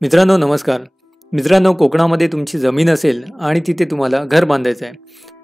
मित्रांनो नमस्कार. मित्रांनो कोकणामध्ये तुमची जमीन असेल आणि तिथे तुम्हाला घर बांधायचं आहे.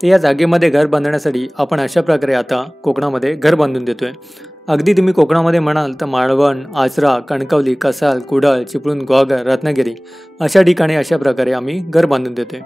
तर या जागेमध्ये घर बांधण्यासाठी आपण अशा प्रकारे आता कोकणामध्ये घर बांधून देतोय. अगदी तुम्ही कोकणामध्ये म्हणाल तर माळवण आचरा कणकवली कसाल कुडाळ चिपळूण गुहागर रत्नागिरी अशा ठिकाणी अशा प्रकारे आम्ही घर बांधून देतोय.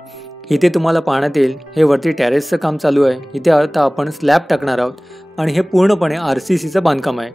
इथे तुम्हाला पाहण्यात येईल हे वरती टॅरेसचं काम चालू आहे. इथे आता आपण स्लॅब टाकणार आहोत आणि हे पूर्णपणे आर सी सीचं बांधकाम आहे.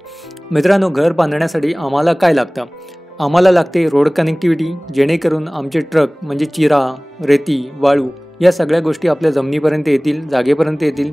मित्रांनो घर बांधण्यासाठी आम्हाला काय लागतं? आम्हाला लागते रोड कनेक्टिव्हिटी जेणेकरून आमचे ट्रक म्हणजे चिरा रेती वाळू या सगळ्या गोष्टी आपल्या जमिनीपर्यंत येतील जागेपर्यंत येतील.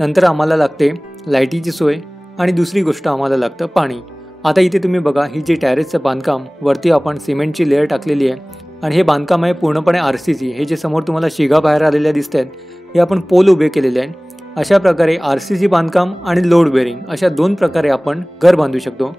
नंतर आम्हाला लागते लाईटीची सोय आणि दुसरी गोष्ट आम्हाला लागतं पाणी. आता इथे तुम्ही बघा ही जी टॅरेसचं बांधकाम वरती आपण सिमेंटची लेअर टाकलेली आहे. आणि हे बांधकाम आहे पूर्णपणे आर सी सी हे जे समोर तुम्हाला शिगा बाहेर आलेल्या दिसत आहेत हे आपण पोल उभे केलेले आहेत. अशा प्रकारे आर सी सी बांधकाम आणि लोड बेरिंग अशा दोन प्रकारे आपण घर बांधू शकतो.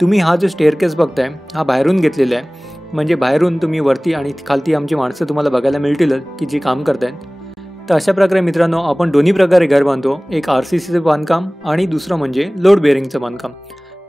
तुम्ही हा जो स्टेअरकेस बघताय हा बाहेरून घेतलेला आहे. म्हणजे बाहेरून तुम्ही वरती आणि खालती आमची माणसं तुम्हाला बघायला मिळतीलच की जी काम करत आहेत तर अशा प्रकारे मित्रांनो आपण दोन्ही प्रकारे घर बांधतो. एक आर सी सीचं बांधकाम आणि दुसरं म्हणजे लोड बेरिंगचं बांधकाम.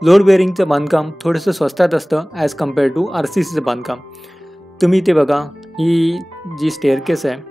लोड बेरिंगचं बांधकाम थोडंसं स्वस्तात असतं as compare to R C सीचं बांधकाम. तुम्ही ते बघा ही जी स्टेअरकेस आहे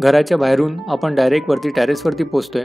घराच्या बाहेरून आपण डायरेक्ट वरती टॅरेसवरती पोचतोय.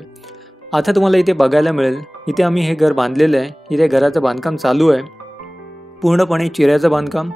आता तुम्हाला इथे बघायला मिळेल इथे आम्ही हे घर बांधलेलं आहे. इथे घराचं बांधकाम चालू आहे. पूर्णपणे चिऱ्याचं बांधकाम.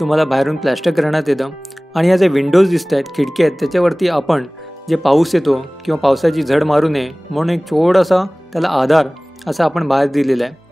तुम्हाला बाहेरून प्लॅस्टर करण्यात येतं. आणि या जे विंडोज दिसत आहेत खिडकी आहेत त्याच्यावरती आपण जे पाऊस येतो किंवा पावसाची झड मारू नये म्हणून एक छोटासा त्याला आधार असा आपण बाहेर दिलेला आहे.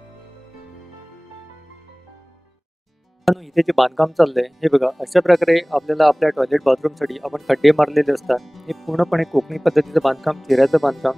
इथे जे बांधकाम चाललंय हे बघा अशा प्रकारे आपल्याला आपल्या टॉयलेट बाथरूमसाठी आपण खड्डे मारलेले असतात. हे पूर्णपणे कोकणी पद्धतीचं बांधकाम चिऱ्याचं बांधकाम.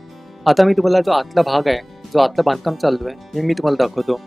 आता मी तुम्हाला जो आतला भाग आहे जो आतला बांधकाम चालू आहे हे मी तुम्हाला दाखवतो.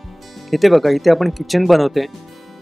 इथे बघा इथे आपण किचन बनवते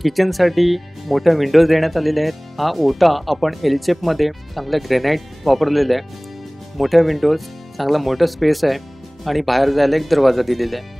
किचनसाठी मोठ्या विंडोज देण्यात आलेल्या आहेत. हा ओटा आपण एल शेपमध्ये चांगलं ग्रेनाईट वापरलेलं आहे. मोठ्या विंडोज चांगला मोठं स्पेस आहे. आणि बाहेर जायला एक दरवाजा दिलेला आहे.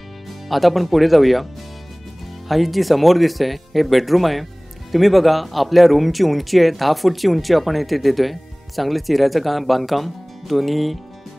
आता आपण पुढे जाऊया. हा जी समोर दिसते हे बेडरूम आहे. तुम्ही बघा आपल्या रूमची उंची आहे दहा फूटची उंची आपण इथे आहे चांगलं चिऱ्याचं का बांधकाम? दोन्ही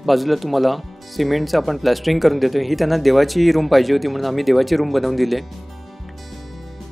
बाजूला तुम्हाला सिमेंटचं आपण प्लॅस्टरिंग करून देतो ही त्यांना देवाची रूम पाहिजे होती म्हणून आम्ही देवाची रूम बनवून दिले.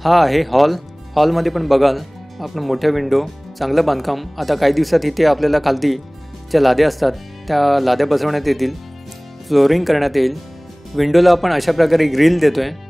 हा आहे हॉल हॉलमध्ये पण बघाल आपण मोठ्या विंडो चांगलं बांधकाम. आता काही दिवसात इथे आपल्याला खालती ज्या लाद्या असतात त्या लाद्या बसवण्यात येतील. फ्लोरिंग करण्यात येईल. विंडोला आपण अशा प्रकारे ग्रिल देतो आहे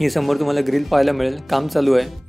ही समोर तुम्हाला ग्रिल पाहायला मिळेल. काम चालू आहे.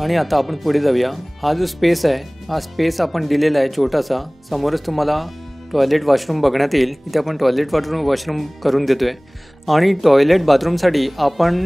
आणि आता आपण पुढे जाऊया. हा जो स्पेस आहे हा स्पेस आपण दिलेला आहे छोटासा समोरच तुम्हाला टॉयलेट वॉशरूम बघण्यात येईल. इथे आपण टॉयलेट वॉशरूम वॉशरूम करून देतो आहे आणि टॉयलेट बाथरूमसाठी आपण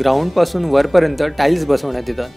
ग्राउंडपासून वरपर्यंत टाईल्स बसवण्यात येतात.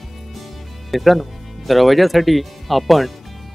मित्रांनो दरवाजासाठी आपण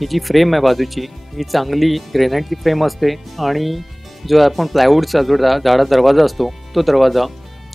ही जी फ्रेम आहे बाजूची ही चांगली ग्रेनाईटची फ्रेम असते. आणि जो आपण प्लायवूडचा जो जाडा दरवाजा असतो तो दरवाजा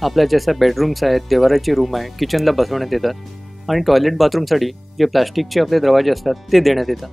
आपल्या जशा बेडरूम्स आहेत देवाराची रूम आहे किचनला बसवण्यात येतात आणि टॉयलेट बाथरूमसाठी जे प्लास्टिकचे आपले दरवाजे असतात ते देण्यात येतात.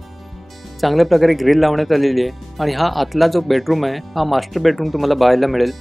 चांगल्या प्रकारे ग्रिल लावण्यात आलेली आहे आणि हा आतला जो बेडरूम आहे हा मास्टर बेडरूम तुम्हाला पाहायला मिळेल.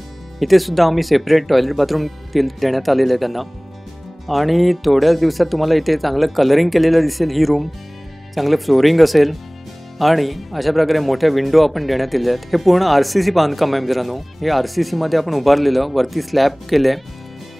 इथे सुद्धा आम्ही सेपरेट टॉयलेट बाथरूम देण्यात आलेलं आहे त्यांना. आणि थोड्याच दिवसात तुम्हाला इथे चांगलं कलरिंग केलेलं दिसेल ही रूम चांगलं फ्लोरिंग असेल. आणि अशा प्रकारे मोठ्या विंडो आपण देण्यात आलेल्या आहेत. हे पूर्ण आर सी सी बांधकाम आहे मित्रांनो. हे आर सी सीमध्ये आपण उभारलेलं वरती स्लॅब केलं आहे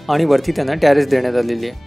आणि वरती त्यांना टॅरेस देण्यात आलेली आहे.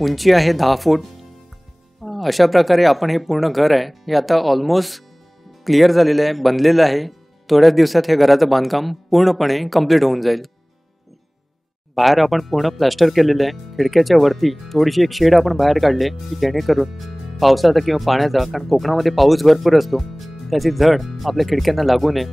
उंची आहे दहा फूट. अशा प्रकारे आपण हे पूर्ण घर आहे. हे आता ऑलमोस्ट क्लिअर झालेलं आहे बनलेलं आहे. थोड्याच दिवसात हे घराचं बांधकाम पूर्णपणे कंप्लीट होऊन जाईल. बाहेर आपण पूर्ण प्लास्टर केलेलं आहे. खिडक्याच्या वरती थोडीशी एक शेड आपण बाहेर काढले की जेणेकरून पावसाचा किंवा पाण्याचा कारण कोकणामध्ये पाऊस भरपूर असतो. त्याची झड आपल्या खिडक्यांना लागू नये.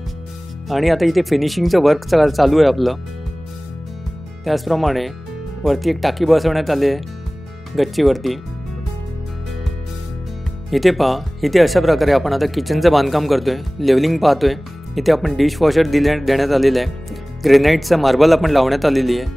आणि आता इथे फिनिशिंगचं वर्क चालू आहे आपलं. त्याचप्रमाणे वरती एक टाकी बसवण्यात आली आहे गच्चीवरती. इथे पहा इथे अशा प्रकारे आपण आता किचनचं बांधकाम करतोय लेवलिंग पाहतोय. इथे आपण डिशवॉशर दिले देण्यात आलेलं आहे. ग्रेनाईटचं मार्बल आपण लावण्यात आलेली आहे.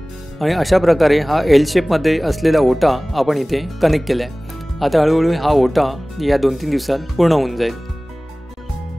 आणि अशा प्रकारे हा एल शेपमध्ये असलेला ओटा आपण इथे कनेक्ट केला आहे आता हळूहळू हा ओटा या दोन तीन दिवसात पूर्ण होऊन जाईल.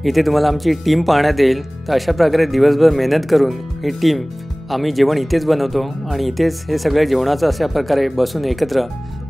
इथे तुम्हाला आमची टीम पाहण्यात येईल. तर अशा प्रकारे दिवसभर मेहनत करून ही टीम आम्ही जेवण इथेच बनवतो आणि इथेच हे सगळ्या जेवणाचं अशा प्रकारे बसून एकत्र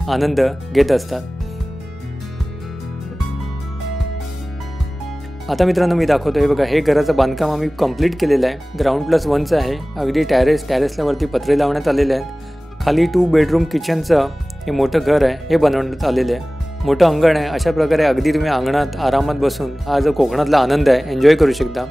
आनंद घेत असतात. आता मित्रांनो मी दाखवतो हे बघा हे घराचं बांधकाम आम्ही कंप्लीट केलेलं आहे. ग्राउंड प्लस वनचं आहे. अगदी टॅरेस टॅरेसला वरती पत्रे लावण्यात आलेले आहेत. खाली टू बेडरूम किचनचं हे मोठं घर आहे हे बनवण्यात आलेलं आहे. मोठं अंगण आहे अशा प्रकारे अगदी तुम्ही अंगणात आरामात बसून हा जो कोकणातला आनंद आहे एन्जॉय करू शकता.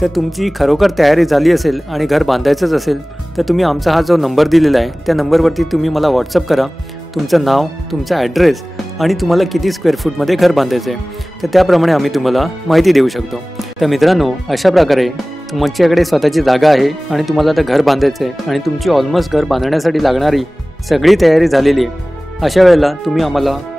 तर तुमची खरोखर तयारी झाली असेल आणि घर बांधायचंच असेल तर तुम्ही आमचा हा जो नंबर दिलेला आहे त्या नंबरवरती तुम्ही मला व्हॉट्सअप करा. तुमचं नाव तुमचा ॲड्रेस आणि तुम्हाला किती स्क्वेअर फूटमध्ये घर बांधायचं आहे. तर त्याप्रमाणे आम्ही तुम्हाला माहिती देऊ शकतो. तर मित्रांनो अशा प्रकारे तुमच्याकडे स्वतःची जागा आहे आणि तुम्हाला आता घर बांधायचं आहे आणि तुमची ऑलमोस्ट घर बांधण्यासाठी लागणारी सगळी तयारी झालेली आहे. अशा वेळेला तुम्ही आम्हाला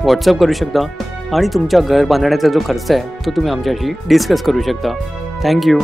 व्हॉट्सअप करू शकता आणि तुमच्या घर बांधण्याचा जो खर्च आहे तो तुम्ही आमच्याशी डिस्कस करू शकता. थँक्यू